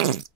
Mm-hmm.